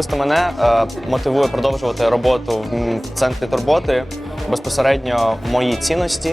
особисто мене е, мотивує продовжувати роботу в в центрі турботи безпосередньо мої цінності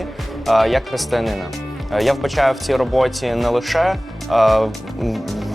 е, як християнина. Е, Я вбачаю в цій роботі не лише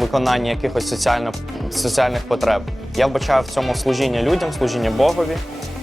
виконання якихось соціально, соціальних потреб. Я вбачаю в цьому служіння людям, служіння Богові.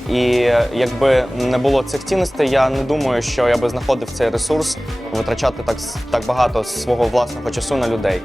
І якби не було цих цінностей, я не думаю, що я би знаходив цей ресурс витрачати так, так багато свого власного часу на людей.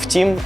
Втім,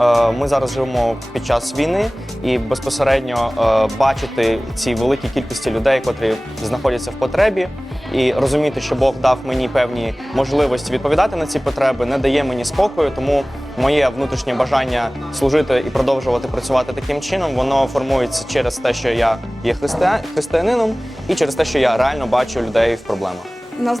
ми зараз живемо під час війни, і безпосередньо е, бачити ці великі кількості людей, котрі знаходяться в потребі, і розуміти, що Бог дав мені певні можливості відповідати на ці потреби, не дає мені спокою. Тому моє внутрішнє бажання служити і продовжувати працювати таким чином, воно формується через те, що я є христия- християнином, і через те, що я реально бачу людей в проблемах. У нас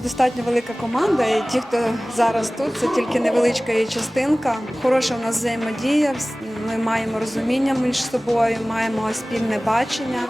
достатньо велика команда, і ті, хто зараз тут, це тільки невеличка її частинка. Хороша у нас взаємодія. Ми маємо розуміння між собою, маємо спільне бачення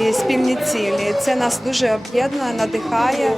і спільні цілі. Це нас дуже об'єднує, надихає.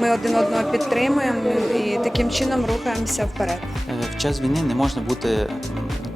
Ми один одного підтримуємо і таким чином рухаємося вперед. Е, В час війни не можна бути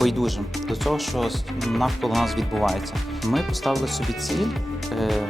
байдужим до того, що навколо нас відбувається. Ми поставили собі ціль е,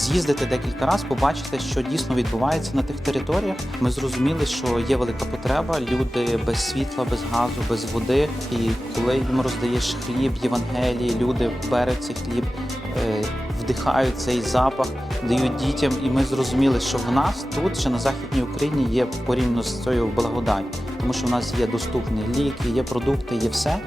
з'їздити декілька разів, побачити, що дійсно відбувається на тих територіях. Ми зрозуміли, що є велика потреба. Люди без світла, без газу, без води. І коли їм роздаєш хліб, Євангелії, люди беруть цей хліб, е, вдихають цей запах, дають дітям. І ми зрозуміли, що в нас тут, ще на західній Україні, є порівняно з цією благодать, тому що в нас є доступні ліки, є продукти, є все.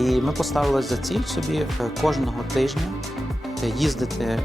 І ми поставили за ціль собі е, кожного тижня їздити е,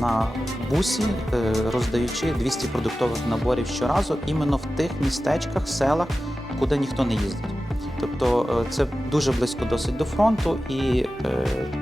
на бусі, е, роздаючи 200 продуктових наборів щоразу, іменно в тих містечках, селах, куди ніхто не їздить. Тобто е, це дуже близько досить до фронту, і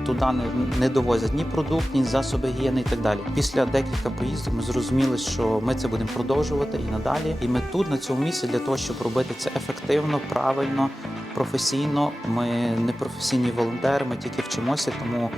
туди не, не довозять ні продукт, ні засоби гігієни і так далі. Після декілька поїздок ми зрозуміли, що ми це будемо продовжувати і надалі. І ми тут на цьому місці для того, щоб робити це ефективно, правильно, професійно. Ми не професійні волонтери, ми тільки вчимося, тому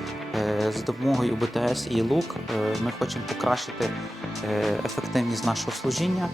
е, з допомогою БТС і ЛУК е, ми хочемо покращити е, ефективність нашого служіння,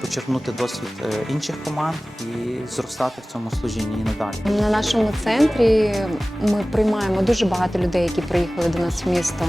почерпнути досвід інших команд і зростати в цьому служінні і надалі. На нашому центрі ми приймаємо дуже багато людей, які приїхали до нас в місто.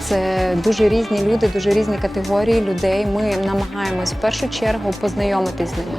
Це дуже різні люди, дуже різні категорії людей. Ми намагаємось в першу чергу познайомитись з ними,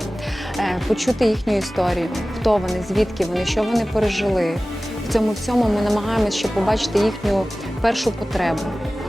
почути їхню історію, хто вони, звідки вони, що вони пережили. В цьому всьому ми намагаємося ще побачити їхню першу потребу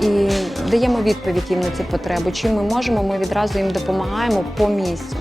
і даємо відповідь їм на ці потреби. Чим ми можемо, ми відразу їм допомагаємо по місцю.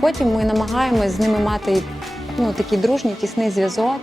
Потім ми намагаємось з ними мати ну, такий дружній тісний зв'язок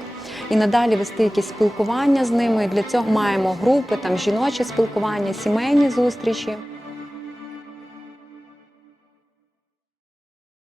і надалі вести якісь спілкування з ними. Для цього маємо групи, там жіноче спілкування, сімейні зустрічі.